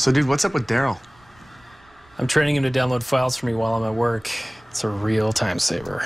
So, dude, what's up with Daryl? I'm training him to download files for me while I'm at work. It's a real time saver.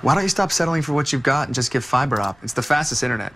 Why don't you stop settling for what you've got and just give FibreOp? It's the fastest internet.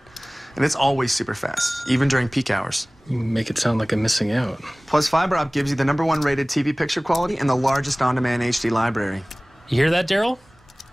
And it's always super fast, even during peak hours. You make it sound like I'm missing out. Plus, FibreOp gives you the number one rated TV picture quality and the largest on demand HD library. You hear that, Daryl?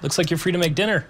Looks like you're free to make dinner.